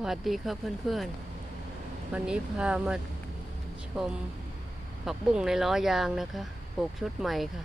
วัสดีครับเพื่อนๆ วันนี้พามาชมผักบุ้งในล้อยางนะคะ ปลูกชุดใหม่ค่ะ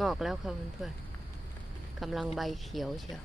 งอกแล้วครับเพื่อนๆกำลังใบเขียวเชียว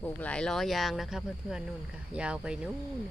ปลูกหลายล้อยางนะคะ เพื่อนๆนู่นค่ะ ยาวไปนู่น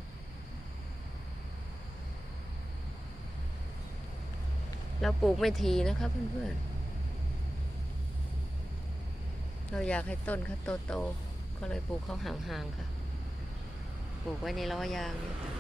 เราปลูกไม่ทีนะคะเพื่อนๆ เราอยากให้ต้นเขาโตๆก็เลยปลูกเขาห่างๆค่ะ ปลูกไว้ในล้อยางนี่ค่ะ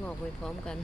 งอกไปพร้อมกัน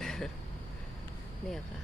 เนี่ยค่ะ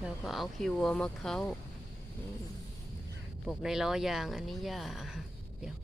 แล้วก็เอาคิวมาเขาปลูกในล้อยางอันนี้หญ้า เดี๋ยว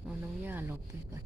เอาน้องหญ้าหลบไปก่อน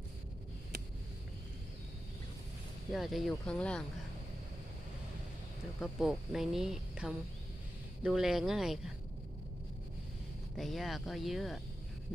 หญ้าจะอยู่ข้างล่างค่ะ แล้วก็ปลูกในนี้ทำดูแลง่ายค่ะ แต่หญ้าก็เยอะ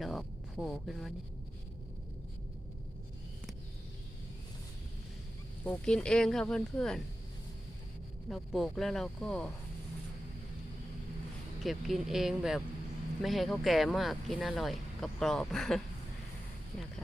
ดอกโผล่ขึ้นมานี่ปลูกกินเองค่ะเพื่อนๆ เราปลูกแล้วเราก็ เก็บกินเองแบบไม่ให้เขาแก่มากกินอร่อยกรอบๆนี่ยค่ะ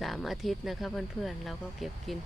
สามอาทิตย์นะคะเพื่อนๆเราก็เก็บกิน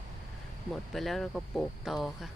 หมดไปแล้วเราก็ปลูกต่อค่ะ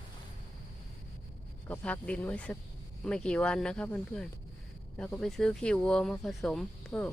ก็พักดินไว้สักไม่กี่วันนะคะเพื่อนๆแล้วก็ไปซื้อขี้วัวมาผสมเพิ่ม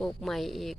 ปลูกใหม่อีก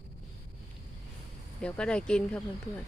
เดี๋ยวก็ได้กินครับเพื่อน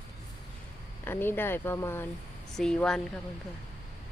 ๆอันนี้ได้ประมาณสี่วันครับเพื่อน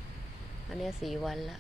ๆอันนี้สี่วันละ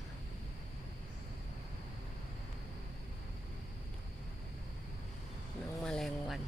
น้องแมลงวัน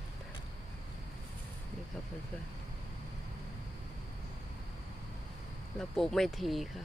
นี่ครับเพื่อนๆ เราปลูกไม่ทีค่ะ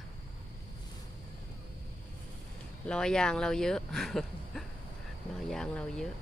รอยางเราเยอะรอยางเราเยอะ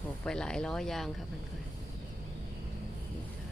ปลูกไปหลายร้อยางครับเพื่อนๆนี่ค่ะ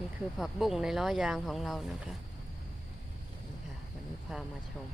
นี่คือผักบุ้งในล้อยางของเรานะคะนี่ค่ะวันนี้พามาชม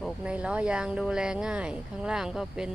ปลูกในล้อยางดูแลง่าย ข้างล่างก็เป็น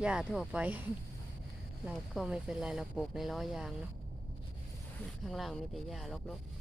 หญ้าทั่วไป เราก็ไม่เป็นไรเราปลูกในล้อยางเนาะ ข้างล่างมีแต่หญ้ารกๆ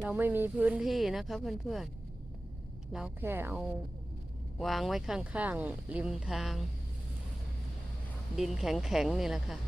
เราไม่มีพื้นที่นะคะเพื่อนๆ เราแค่เอาวางไว้ข้างๆ ริมทาง ดินแข็งๆ นี่แหละค่ะ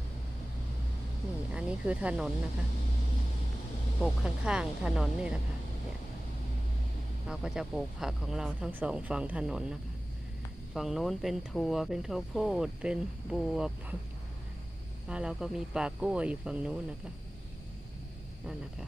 นี่อันนี้คือถนนนะคะปลูกข้างๆ ถนนนี่แหละค่ะ เนี่ย เราก็จะปลูกผักของเราทั้งสองฝั่งถนนนะคะ ฝั่งโน้นเป็นถั่ว เป็นข้าวโพด เป็นบวบแล้วเราก็มีป่ากล้วยอยู่ฝั่งโน้นนะคะ นั่นนะคะ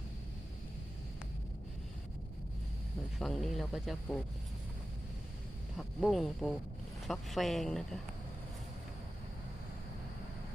ส่วนฝั่งนี้เราก็จะปลูก ผักบุ้งปลูกฟักแฟงนะคะ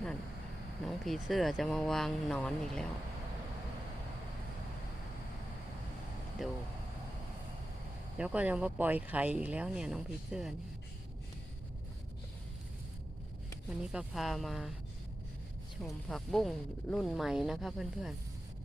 นั่น น้องผีเสื้อจะมาวางหนอนอีกแล้ว ดู เดี๋ยวก็ยังมาปล่อยไข่อีกแล้วเนี่ย น้องผีเสื้อเนี่ย วันนี้ก็พามาชมผักบุ้งรุ่นใหม่นะคะเพื่อน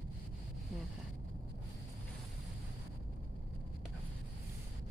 ๆเนี่ยค่ะ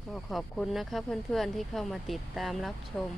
ก็ขอบคุณนะคะเพื่อนๆที่เข้ามาติดตามรับชม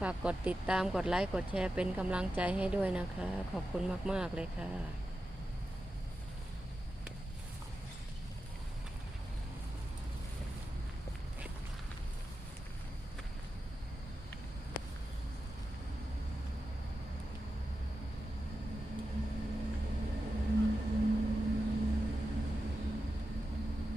ฝากกดติดตามกดไลค์กดแชร์เป็นกำลังใจให้ด้วยนะคะ ขอบคุณมากๆเลยค่ะ